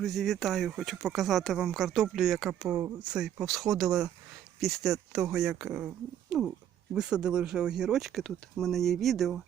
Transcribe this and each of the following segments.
Друзі, вітаю! Хочу показати вам картоплю, яка по, цей, повсходила після того, як е, ну, висадили вже огірочки. Тут в мене є відео.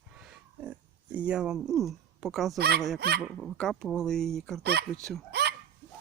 Е, я вам ну, показувала, як викапували її картоплю цю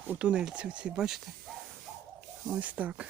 у тунельці. Оці, бачите? Ось так.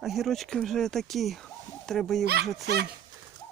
А гірочки вже такі, треба їх вже цей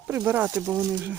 прибирати, бо вони вже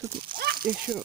тут, якщо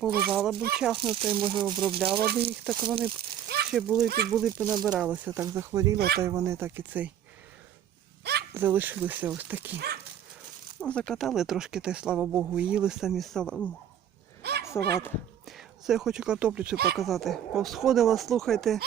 поливала б вчасно, то й може обробляла б їх, так вони б ще були були б набиралися, так захворіла, та й вони так і цей залишилися ось такі. Ну, закатали трошки, та й слава Богу, їли самі салат. Це я хочу картоплю показати. Повсходила, слухайте,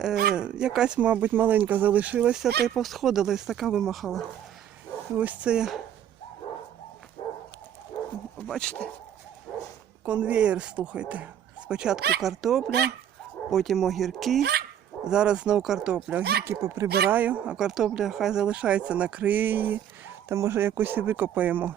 е, якась, мабуть, маленька залишилася, та й повсходила, і ось така вимахала. Ось це я. Бачите? Конвеєр, слухайте. Спочатку картопля, потім огірки. Зараз знову картопля. Огірки поприбираю, а картопля хай залишається, накрию її. Та може якось і викопаємо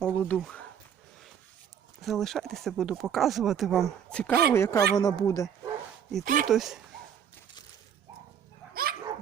молоду. Залишайтеся, буду показувати вам. Цікаво, яка вона буде. І тут ось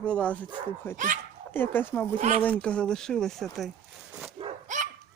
вилазить, слухайте. Якась, мабуть, маленька залишилася, та й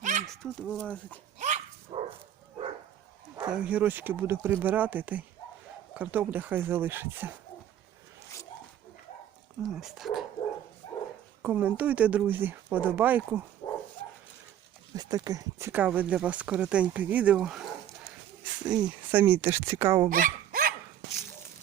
ось тут вилазить. Це огірочки буду прибирати, та й картопля хай залишиться. Ось так. Коментуйте, друзі, вподобайку. Ось таке цікаве для вас коротеньке відео. І самі теж цікаво, бо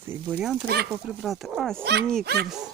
цей бурян треба поприбрати. А, снікерс.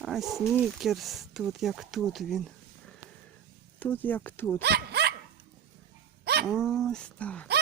А, снікерс. Тут як тут він. Тут як тут. Ось так.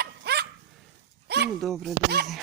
Ну, добре, друзі.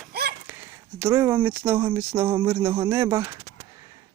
Здоров'я вам міцного, міцного, мирного неба.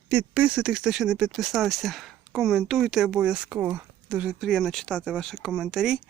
Підписуйтесь, хто ще не підписався. Коментуйте обов'язково. Дуже приємно читати ваші коментарі.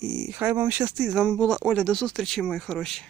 І хай вам щастить. З вами була Оля. До зустрічі, мої хороші.